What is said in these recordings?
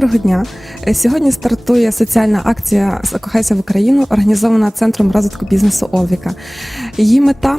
Доброго дня. Е, Сьогодні стартує соціальна акція «Закохайся в Україну, організована Центром розвитку бізнесу Олвіка. Її мета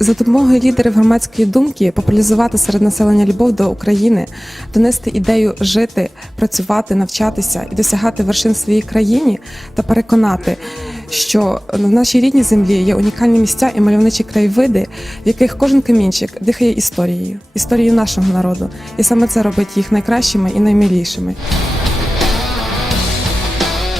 за допомогою лідерів громадської думки популяризувати серед населення любов до України, донести ідею жити, працювати, навчатися і досягати вершин в своїй країні та переконати, що в нашій рідній землі є унікальні місця і мальовничі краєвиди, в яких кожен камінчик дихає історією, історією нашого народу, і саме це робить їх найкращими і наймилішими.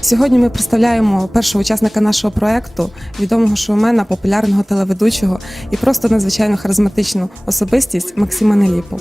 Сьогодні ми представляємо першого учасника нашого проекту, відомого шоумена, популярного телеведучого і просто надзвичайно харизматичну особистість Максима Неліпу.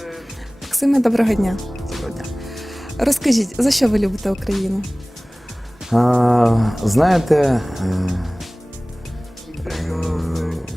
Максиме, доброго дня. Доброго дня. Розкажіть, за що ви любите Україну? А, знаєте, е, е,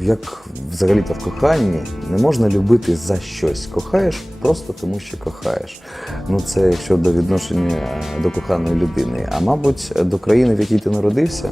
як взагалі-то в коханні не можна любити за щось. Кохаєш просто тому, що кохаєш. Ну це якщо до відношення е, до коханої людини. А мабуть, до країни, в якій ти народився,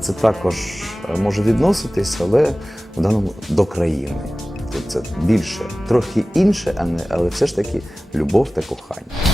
це також може відноситись, але в даному до країни. Тут це більше, трохи інше, але все ж таки любов та кохання.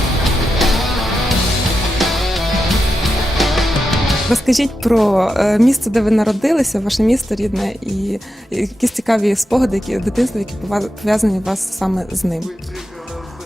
Розкажіть про е, місце, де ви народилися, ваше місто рідне, і якісь цікаві спогади, які дитинства, які пов'язані вас саме з ним.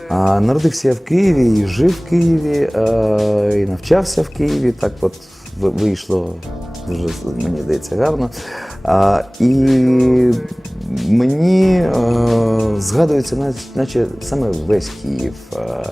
А, народився я в Києві, і жив в Києві, е, і навчався в Києві. Так от вийшло дуже, мені здається, гарно. А, і мені е, згадується, наче, саме весь Київ е,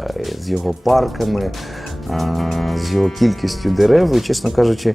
з його парками, з його кількістю дерев. І, чесно кажучи,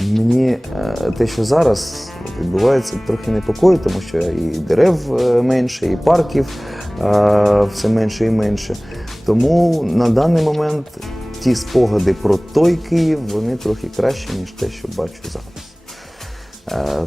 мені е, те, що зараз відбувається, трохи непокоїть, тому що і дерев е, менше, і парків е, все менше і менше. Тому на даний момент ті спогади про той Київ вони трохи кращі, ніж те, що бачу зараз.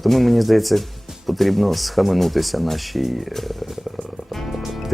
Тому мені здається, потрібно схаменутися нашій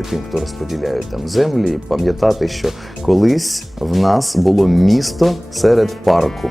тим, хто розподіляє там землі, пам'ятати, що колись в нас було місто серед парку.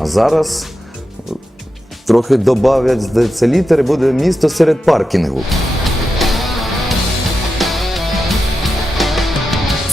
А зараз е, трохи додавлять здається, літери, буде місто серед паркінгу.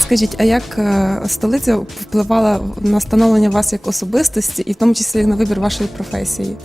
Скажіть, а як е, столиця впливала на становлення вас як особистості, і в тому числі на вибір вашої професії?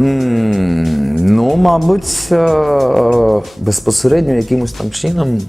Ну, мабуть, е, е, безпосередньо якимось там чином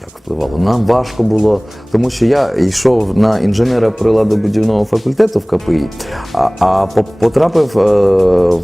як впливало. Нам важко було, тому що я йшов на інженера приладобудівного факультету в КПІ, а, а потрапив е,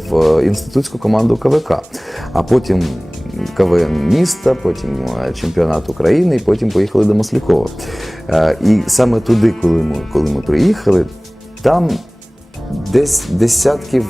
в інститутську команду КВК, а потім КВН міста, потім чемпіонат України, і потім поїхали до Маслякова. І саме туди, коли ми, коли ми приїхали, там десь десятків,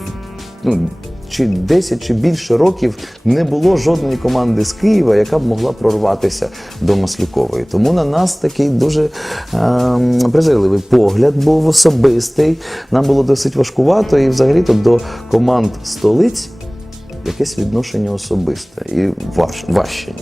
ну чи 10 чи більше років не було жодної команди з Києва, яка б могла прорватися до Маслюкової. Тому на нас такий дуже ем, презирливий погляд був особистий. Нам було досить важкувато, і взагалі-то до команд столиць якесь відношення особисте і важ, важче.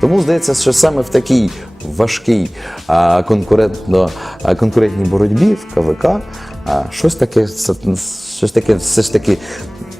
Тому здається, що саме в такій важкій а, конкурентно, а, конкурентній боротьбі в КВК а, щось таке, щось таке все ж таки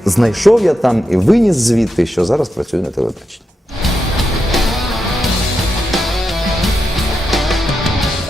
знайшов я там і виніс звідти, що зараз працюю на телебаченні.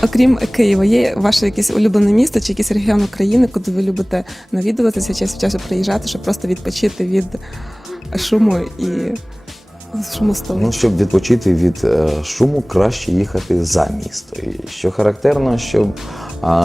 Окрім Києва, є ваше якесь улюблене місто чи якийсь регіон України, куди ви любите навідуватися, час від часу приїжджати, щоб просто відпочити від шуму і шуму столиці? Ну, щоб відпочити від е, шуму, краще їхати за місто. І що характерно, що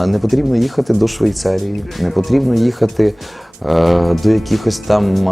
не потрібно їхати до Швейцарії, не потрібно їхати до якихось там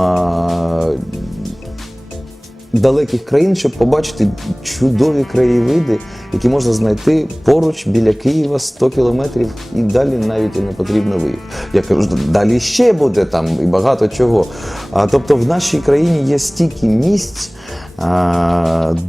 далеких країн, щоб побачити чудові краєвиди, які можна знайти поруч біля Києва 100 кілометрів і далі навіть і не потрібно виїхати. Я кажу, далі ще буде там і багато чого. А, тобто в нашій країні є стільки місць,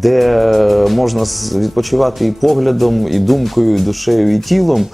де можна відпочивати і поглядом, і думкою, і душею, і тілом.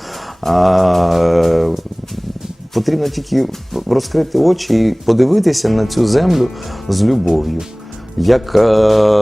Потрібно тільки розкрити очі і подивитися на цю землю з любов'ю. Як, е,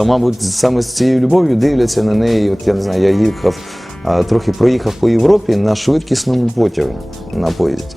мабуть, саме з цією любов'ю дивляться на неї. От я не знаю, я їхав, е, трохи проїхав по Європі на швидкісному потягу на поїзді.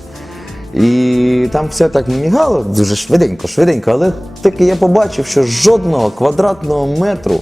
І там все так мігало дуже швиденько, швиденько, але таки я побачив, що жодного квадратного метру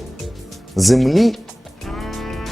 землі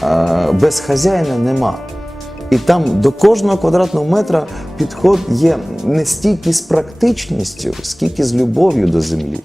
е, без хазяїна нема. І там до кожного квадратного метра підход є не стільки з практичністю, скільки з любов'ю до землі.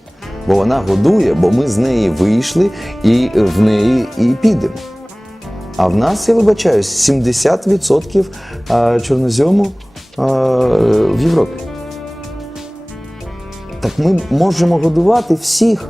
Бо вона годує, бо ми з неї вийшли і в неї і підемо. А в нас, я вибачаюсь, 70% е, чорнозьому е, в Європі. Так ми можемо годувати всіх.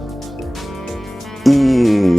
І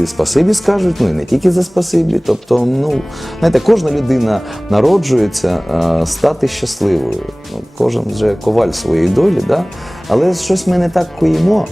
спасибі скажуть, ну і не тільки за спасибі. Тобто, ну, знаєте, кожна людина народжується е, стати щасливою. Ну, кожен вже коваль своєї долі, да? але щось ми не так коїмо,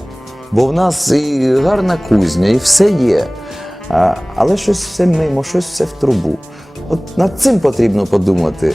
бо в нас і гарна кузня, і все є. А, але щось все мимо, щось все в трубу. От над цим потрібно подумати.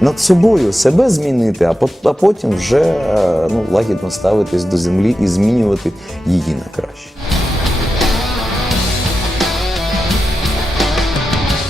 Над собою себе змінити, а, а потім вже е, ну, лагідно ставитись до землі і змінювати її на краще.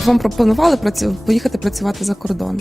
Вам пропонували працю... поїхати працювати за кордон?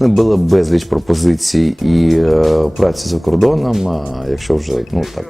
Ну, було безліч пропозицій і е, праці за кордоном. Якщо вже ну так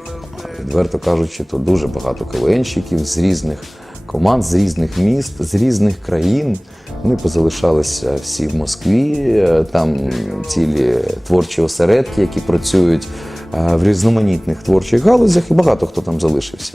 відверто кажучи, то дуже багато КВНщиків з різних команд, з різних міст, з різних країн. Вони позалишалися всі в Москві. Е, Там цілі творчі осередки, які працюють е, в різноманітних творчих галузях, і багато хто там залишився.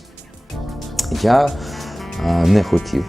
Я не хотів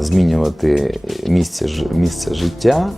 змінювати місце, місце життя.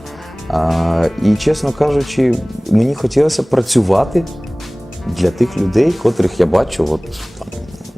І, чесно кажучи, мені хотілося працювати для тих людей, котрих я бачу от, там,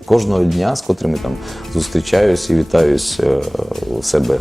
кожного дня, з котрими там зустрічаюсь і вітаюсь е, у себе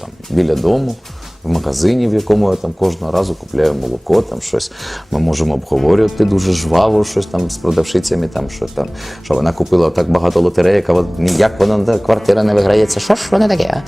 там, біля дому. В магазині, в якому я там кожного разу купляю молоко, там щось ми можемо обговорювати дуже жваво, щось там з продавщицями, там що там, що вона купила так багато лотереїк, а ніяк вона квартира не виграється. Що ж воно таке?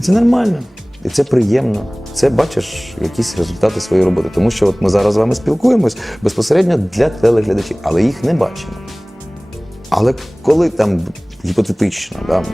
Це нормально. І це приємно. Це бачиш якісь результати своєї роботи. Тому що от ми зараз з вами спілкуємось безпосередньо для телеглядачів, але їх не бачимо. Але коли там гіпотетично, да,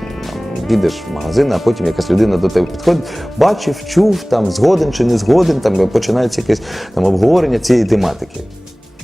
підеш в магазин, а потім якась людина до тебе підходить, бачив, чув, там, згоден чи не згоден, там починається якесь там, обговорення цієї тематики.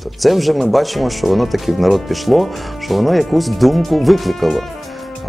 То це вже ми бачимо, що воно таки в народ пішло, що воно якусь думку викликало.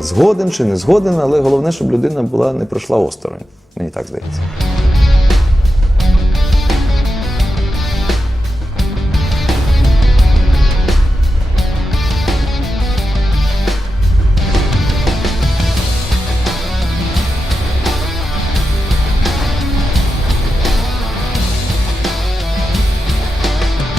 Згоден чи не згоден, але головне, щоб людина була не пройшла осторонь. Мені так здається.